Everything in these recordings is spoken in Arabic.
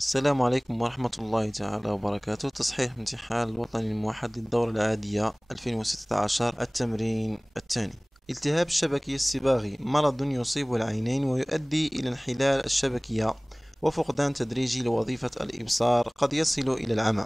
السلام عليكم ورحمة الله تعالى وبركاته. تصحيح امتحان الوطني الموحد للدورة العادية 2016 التمرين الثاني. التهاب الشبكية الصباغي. مرض يصيب العينين ويؤدي إلى انحلال الشبكية وفقدان تدريجي لوظيفة الإبصار قد يصل إلى العمى.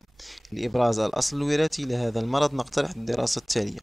لإبراز الأصل الوراثي لهذا المرض نقترح الدراسة التالية.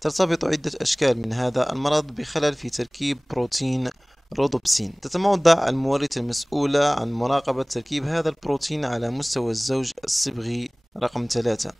ترتبط عدة أشكال من هذا المرض بخلل في تركيب بروتين رودوبسين تتموضع المورثة المسؤولة عن مراقبة تركيب هذا البروتين على مستوى الزوج الصبغي رقم ثلاثة.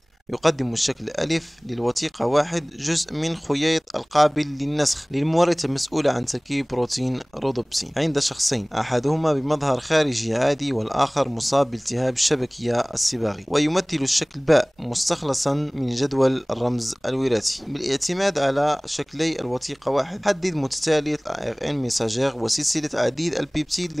يقدم الشكل ألف للوثيقة واحد جزء من خييط القابل للنسخ للمورثة المسؤولة عن تركيب بروتين رودوبسين عند شخصين أحدهما بمظهر خارجي عادي والآخر مصاب بالتهاب الشبكية الصباغي. ويمثل الشكل باء مستخلصا من جدول الرمز الوراثي. بالاعتماد على شكلي الوثيقة واحد حدد متتالية ARN messager وسلسلة عديد البيبتيد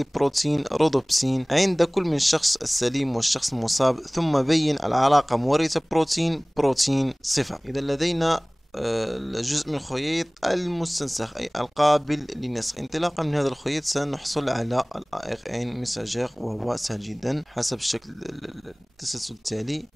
لبروتين رودوبسين عند كل من الشخص السليم والشخص المصاب ثم بين العلاقة مورثة بروتين بروتين بروتين صفة إذا لدينا آه، جزء من الخيط المستنسخ أي القابل للنسخ. انطلاقا من هذا الخيط سنحصل على ال ARN messager وهو سهل جدا حسب الشكل التسلسل التالي.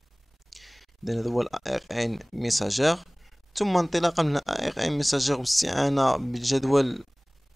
إذا هذا هو ال ARN messager ثم انطلاقا من ال ARN messager واستعانة بالجدول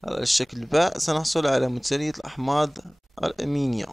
الشكل باء سنحصل على متتالية الأحماض الأمينية.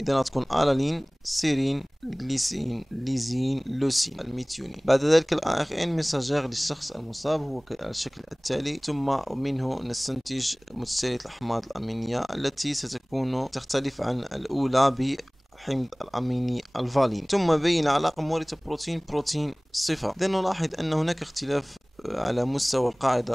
إذا تكون ألالين سيرين جليسين ليزين لوسين الميثيونين بعد ذلك الآخ ARN messager للشخص المصاب هو الشكل التالي. ثم منه نستنتج متتالية الأحماض الأمينية التي ستكون تختلف عن الأولى حمض الأميني الفالين. ثم بين علاقة مورثة بروتين بروتين صفة إذا نلاحظ أن هناك اختلاف على مستوى القاعدة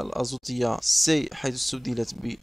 الأزوتية C حيث استبدلت ب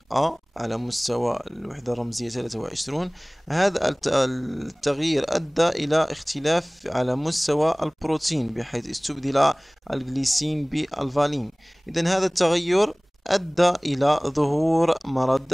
على مستوى الوحدة الرمزية 23 هذا التغيير أدى إلى اختلاف على مستوى البروتين بحيث استبدل الجليسين بالفالين. إذا هذا التغير أدى إلى ظهور مرض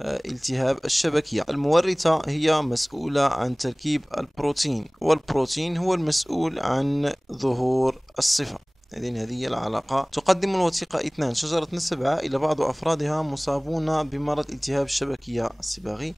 آه، التهاب الشبكية. المورثة هي مسؤولة عن تركيب البروتين والبروتين هو المسؤول عن ظهور الصفة. إذن هذه العلاقة. تقدم الوثيقة اثنان. شجرة نسب عائلة بعض أفرادها مصابون بمرض التهاب الشبكية الصباغي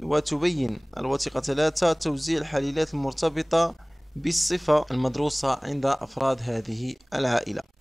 وتبين الوثيقة ثلاثة توزيع الحليلات المرتبطة بالصفة المدروسة عند أفراد هذه العائلة.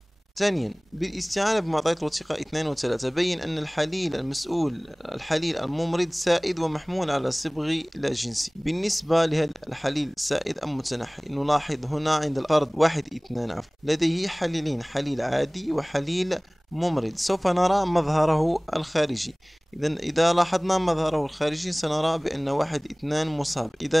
ثانيا بالاستعانة بمعطيات الوثيقة اثنان وثلاثة بين أن الحليل المسؤول الحليل الممرض سائد ومحمول على صبغ لا جنسي. بالنسبة لهذا الحليل سائد أم متنحي؟ نلاحظ هنا عند الفرد واحد اثنان عفوا. لديه حليلين حليل عادي وحليل ممرض. سوف نرى مظهره الخارجي. إذا إذا لاحظنا مظهره الخارجي سنرى بأن واحد اثنان مصاب. إذا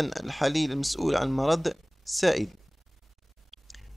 الحليل المسؤول عن المرض سائد.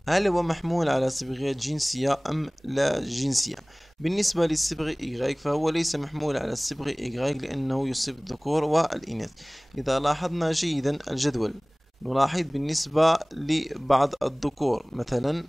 هل هو محمول على صبغات جنسية أم لا جنسية؟ بالنسبة للصبغ إيغريك فهو ليس محمول على الصبغ إيغريك لأنه يصيب الذكور والإناث. إذا لاحظنا جيدا الجدول نلاحظ بالنسبة لبعض الذكور مثلا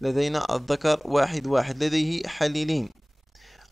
لدينا الذكر واحد واحد لديه حليلين.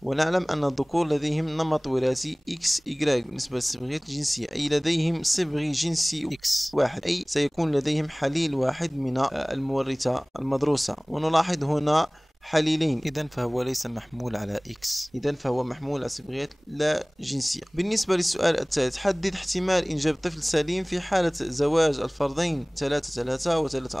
ونعلم أن الذكور لديهم نمط وراثي X Y بالنسبة للصبغيات الجنسية أي لديهم صبغي جنسي X. واحد أي سيكون لديهم حليل واحد من المورثة المدروسة. ونلاحظ هنا حليلين. إذا فهو ليس محمول على إكس إذا فهو محمول على صبغيات لا جنسية. بالنسبة للسؤال الثالث حدد احتمال إنجاب طفل سليم في حالة زواج الفردين ثلاثة ثلاثة وثلاثة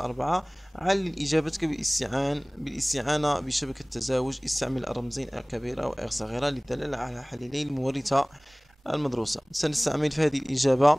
أربعة علل إجابتك بالاستعان بالاستعانة بشبكة التزاوج استعمل الرمزين R كبيرة و صغيرة للدلالة على حليلين المورثة المدروسة. سنستعمل في هذه الإجابة.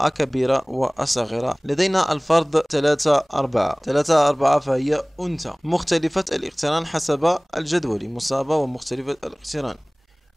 أ كبيرة وأصغرة لدينا الفرد ثلاثة أربعة. ثلاثة أربعة فهي أنثى. مختلفة الاقتران حسب الجدول مصابة ومختلفة الاقتران.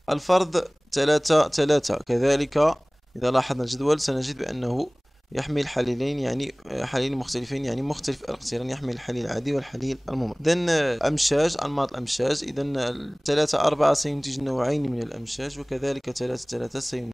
الفرد ثلاثة ثلاثة. كذلك إذا لاحظنا الجدول سنجد بأنه يحمل حليلين يعني حليلين مختلفين يعني مختلف الاقتران يحمل الحليل العادي والحليل الممر. اذا امشاج أنماط الأمشاج اذا ثلاثة أربعة سينتج نوعين من الأمشاج وكذلك ثلاثة ثلاثة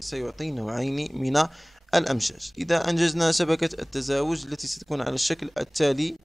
سيعطي نوعين من الأمشاج. إذا أنجزنا شبكة التزاوج التي ستكون على الشكل التالي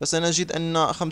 فسنجد أن 25%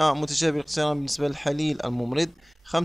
متشابه الاقتران بالنسبة للحليل الممرض 25%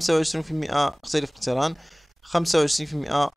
مختلف اقتران 25%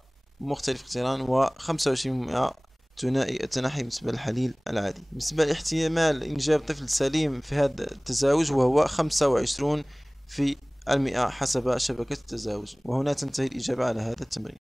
مختلف اقتران و 25% ثنائي التنحي بالنسبة للحليل العادي. بالنسبة لاحتمال إنجاب طفل سليم في هذا التزاوج وهو 25 في المئة حسب شبكة التزاوج. وهنا تنتهي الإجابة على هذا التمرين.